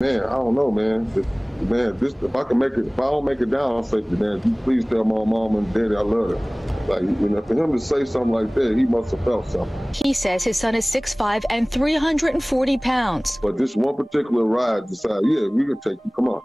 Man, I don't know, man. If, man, this if I can make it, if I don't make it down safely, man, please tell my mom and daddy I love them. Like, you know, for him to say something like that, he must have felt something. He says his son is 6'5 and 340 pounds. But this one particular ride decided, yeah, we can take you. Come on,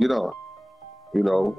get on. You know,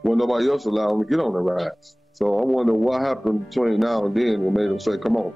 when nobody else allowed him to get on the rides. So I wonder what happened between now and then that made him say, come on,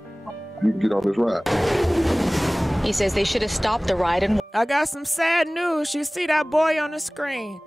you can get on this ride. He says they should have stopped the ride and I got some sad news. You see that boy on the screen.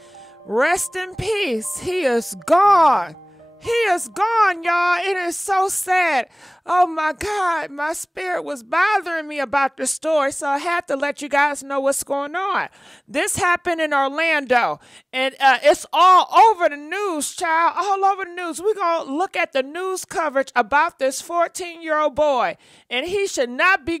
Rest in peace. He is gone. He is gone, y'all. It is so sad. Oh my God, my spirit was bothering me about the story, so I had to let you guys know what's going on. This happened in Orlando, and uh, it's all over the news, child, all over the news. We're going to look at the news coverage about this 14 year old boy, and he should not be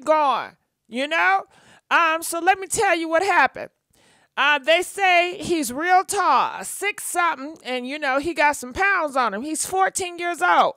gone, you know? Um, so let me tell you what happened. Uh, they say he's real tall, six something, and you know, he got some pounds on him. He's 14 years old.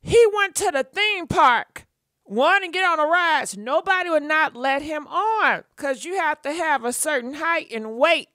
He went to the theme park, wanted to get on the rides. Nobody would not let him on because you have to have a certain height and weight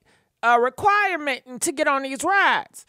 uh, requirement to get on these rides.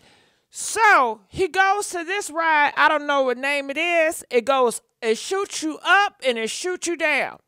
So he goes to this ride. I don't know what name it is. It goes, it shoots you up and it shoots you down.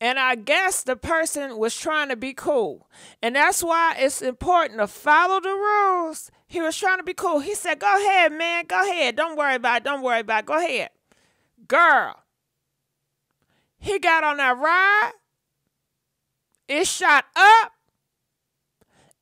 And I guess the person was trying to be cool. And that's why it's important to follow the rules. He was trying to be cool. He said, Go ahead, man. Go ahead. Don't worry about it. Don't worry about it. Go ahead. Girl. He got on that ride. It shot up.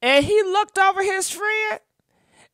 And he looked over his friend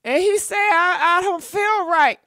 and he said, I, I don't feel right.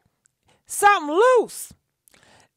Something loose.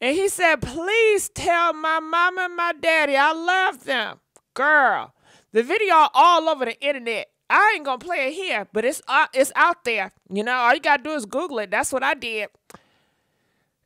And he said, Please tell my mom and my daddy I love them. Girl, the video all over the internet. I ain't gonna play it here, but it's uh, it's out there. You know, all you gotta do is Google it. That's what I did.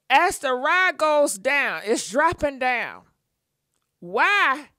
As the ride goes down, it's dropping down. Why?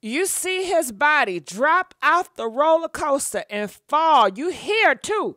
You see his body drop out the roller coaster and fall. You hear too.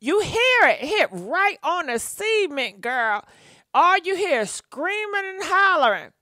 You hear it hit right on the cement, girl. All you hear screaming and hollering.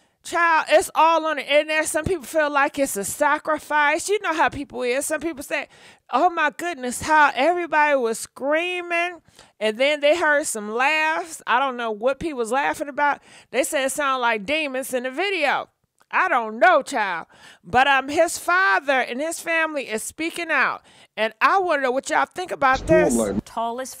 Child, it's all on the internet. Some people feel like it's a sacrifice. You know how people is. Some people say, oh my goodness, how everybody was screaming. And then they heard some laughs. I don't know what people was laughing about. They said it sounded like demons in the video. I don't know, child. But um, his father and his family is speaking out. And I want to know what y'all think about this. Tallest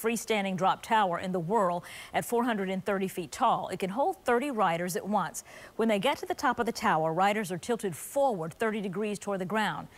freestanding drop tower in the world at 430 feet tall. It can hold 30 riders at once. When they get to the top of the tower, riders are tilted forward 30 degrees toward the ground.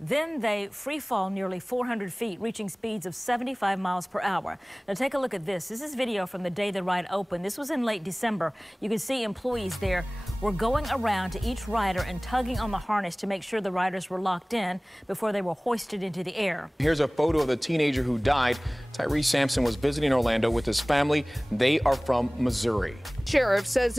Then they free fall nearly 400 feet, reaching speeds of 75 miles per hour. Now take a look at this. This is video from the day the ride opened. This was in late December. You can see employees there were going around to each rider and tugging on the harness to make sure the riders were locked in before they were hoisted into the air. Here's a photo of the teenager who died. Tyree Sampson was visiting Orlando with his family. They are from Missouri. Sheriff says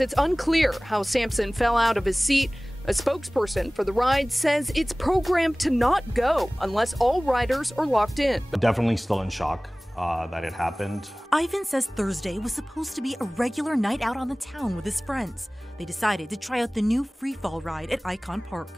it's unclear how Sampson fell out of his seat. A spokesperson for the ride says it's programmed to not go unless all riders are locked in. Definitely still in shock. Uh, that it happened. Ivan says Thursday was supposed to be a regular night out on the town with his friends. They decided to try out the new free fall ride at Icon Park.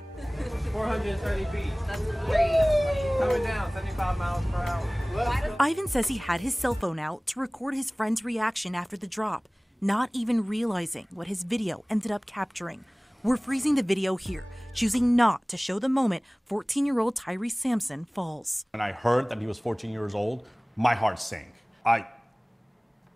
430 feet. That's great. Coming down 75 miles per hour. Ivan says he had his cell phone out to record his friend's reaction after the drop, not even realizing what his video ended up capturing. We're freezing the video here, choosing not to show the moment 14 year old Tyree Sampson falls. When I heard that he was 14 years old, my heart sank. I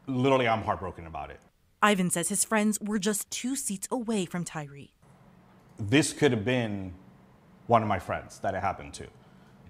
literally, I'm heartbroken about it. Ivan says his friends were just two seats away from Tyree. This could have been one of my friends that it happened to.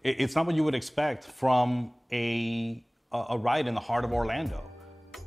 It's not what you would expect from a, a ride in the heart of Orlando.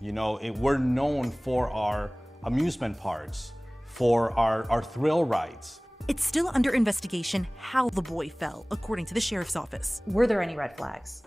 You know, it, we're known for our amusement parks, for our, our thrill rides. It's still under investigation how the boy fell, according to the sheriff's office. Were there any red flags?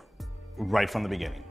Right from the beginning.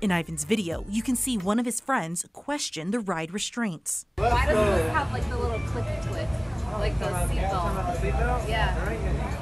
In Ivan's video, you can see one of his friends question the ride restraints. Why does this have like the little clicky click, like the seatbelt? Yeah.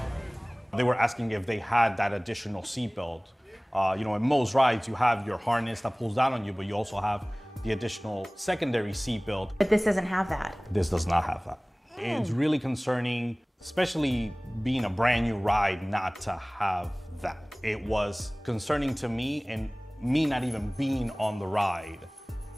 They were asking if they had that additional seatbelt. Uh, you know, in most rides, you have your harness that pulls down on you, but you also have the additional secondary seatbelt. But this doesn't have that. This does not have that. Hmm. It's really concerning especially being a brand new ride, not to have that. It was concerning to me, and me not even being on the ride,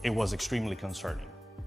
it was extremely concerning.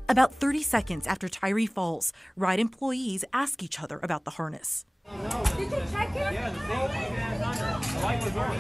About 30 seconds after Tyree falls, ride employees ask each other about the harness. Did you check it? Yeah, the The light was on.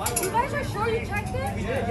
You guys are sure you checked it?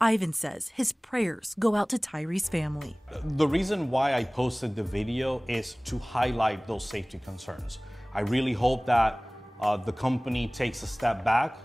Ivan says his prayers go out to Tyree's family. The reason why I posted the video is to highlight those safety concerns. I really hope that uh, the company takes a step back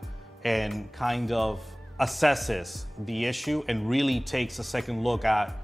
and kind of assesses the issue and really takes a second look at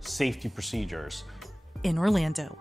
safety procedures. In Orlando,